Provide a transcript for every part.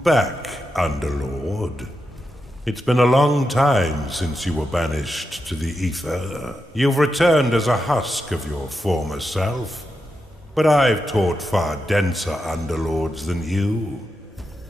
Back, Underlord. It's been a long time since you were banished to the Ether. You've returned as a husk of your former self. But I've taught far denser Underlords than you.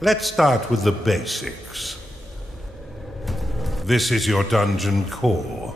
Let's start with the basics. This is your dungeon core.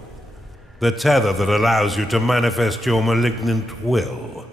The tether that allows you to manifest your malignant will.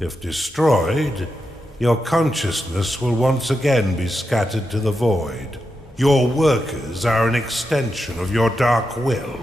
If destroyed, your consciousness will once again be scattered to the void. Your workers are an extension of your dark will.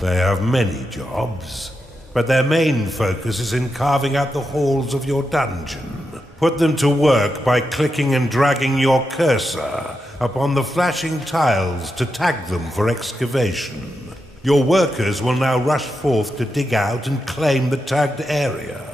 They have many jobs, but their main focus is in carving out the halls of your dungeon. Put them to work by clicking and dragging your cursor upon the flashing tiles to tag them for excavation. Your workers will now rush forth to dig out and claim the tagged area.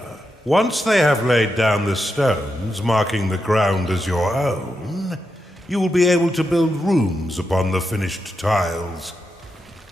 Once they have laid down the stones, marking the ground as your own, you will be able to build rooms upon the finished tiles.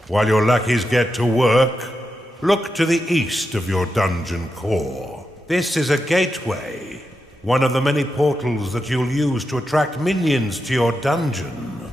While your lackeys get to work, look to the east of your dungeon core. This is a gateway, one of the many portals that you'll use to attract minions to your dungeon.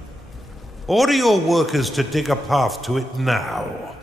Order your workers to dig a path to it now.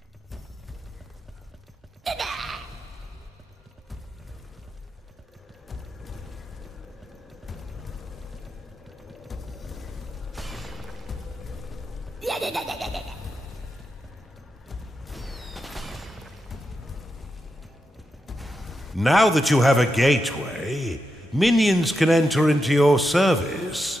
Now that you have a gateway, minions can enter into your service.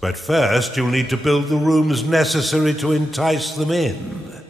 But first, you'll need to build the rooms necessary to entice them in.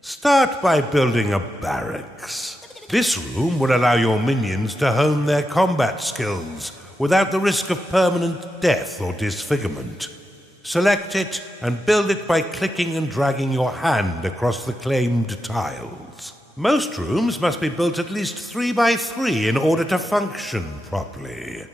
Start by building a barracks. This room will allow your minions to hone their combat skills without the risk of permanent death or disfigurement. Select it and build it by clicking and dragging your hand across the claimed tiles. Most rooms must be built at least three by three in order to function properly,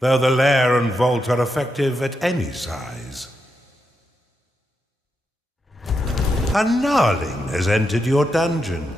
though the lair and vault are effective at any size. A gnarling has entered your dungeon.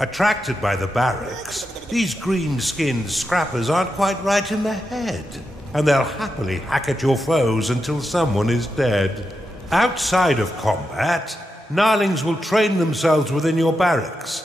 Attracted by the barracks, these green-skinned scrappers aren't quite right in the head and they'll happily hack at your foes until someone is dead. Outside of combat, Gnarlings will train themselves within your barracks.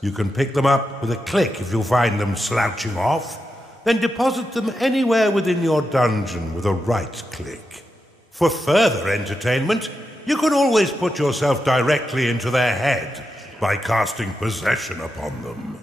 You can pick them up with a click if you find them slouching off, then deposit them anywhere within your dungeon with a right click. For further entertainment, you can always put yourself directly into their head by casting possession upon them.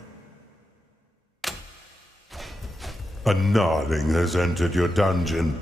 A gnarling has entered your dungeon.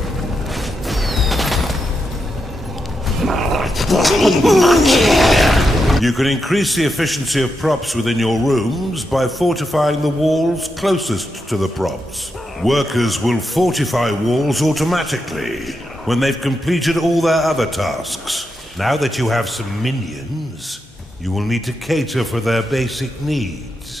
You can increase the efficiency of props within your rooms by fortifying the walls closest to the props. Workers will fortify walls automatically when they've completed all their other tasks. Now that you have some minions, you will need to cater for their basic needs.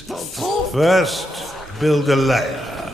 First, build a lair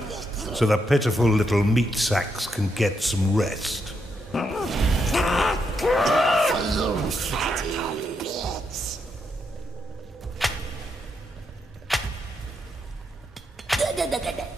so the pitiful little meat sacks can get some rest.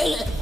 Slice.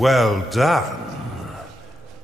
Well done.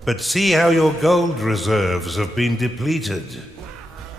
But see how your gold reserves have been depleted.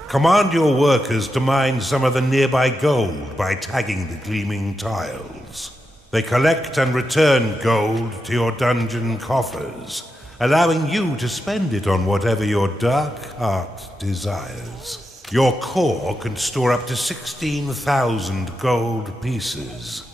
Command your workers to mine some of the nearby gold by tagging the gleaming tiles. They collect and return gold to your dungeon coffers, allowing you to spend it on whatever your dark heart desires. Your core can store up to 16,000 gold pieces.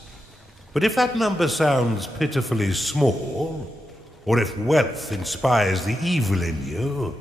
But if that number sounds pitifully small, or if wealth inspires the evil in you,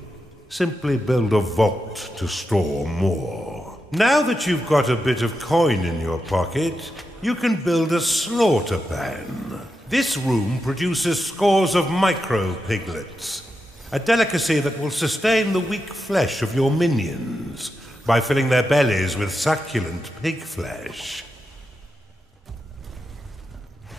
simply build a vault to store more. Now that you've got a bit of coin in your pocket, you can build a slaughter pan. This room produces scores of micro piglets, a delicacy that will sustain the weak flesh of your minions by filling their bellies with succulent pig flesh.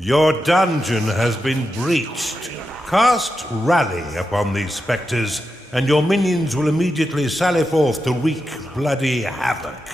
Your dungeon has been breached. Cast Rally upon these spectres, and your minions will immediately sally forth to wreak bloody havoc.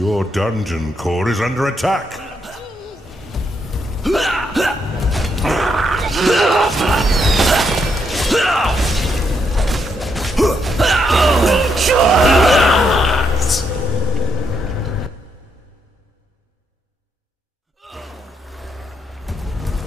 Your dungeon core is under attack.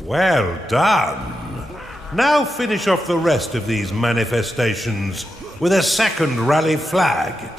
Well done. Now finish off the rest of these manifestations with a second rally flag.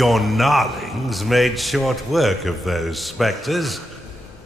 Your gnarlings made short work of those spectres,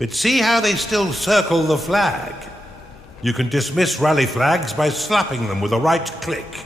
but see how they still circle the flag. You can dismiss rally flags by slapping them with a right click.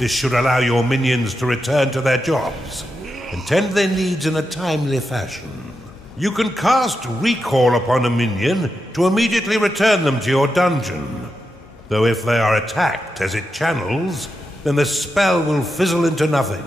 This should allow your minions to return to their jobs and tend their needs in a timely fashion. You can cast Recall upon a minion to immediately return them to your dungeon. Though if they are attacked as it channels, then the spell will fizzle into nothing.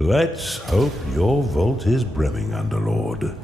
Let's hope your vault is brimming, Underlord.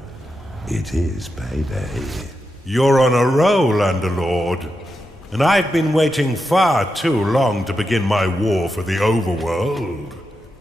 It is payday. You're on a roll, Underlord. And I've been waiting far too long to begin my war for the overworld.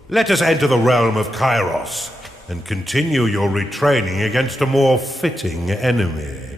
Let us enter the realm of Kairos and continue your retraining against a more fitting enemy.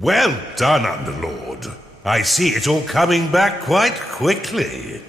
Well done, Underlord. I see it's all coming back quite quickly.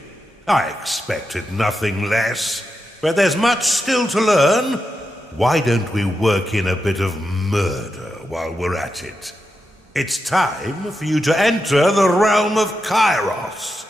I expected nothing less, but there's much still to learn. Why don't we work in a bit of murder while we're at it? It's time for you to enter the realm of Kairos.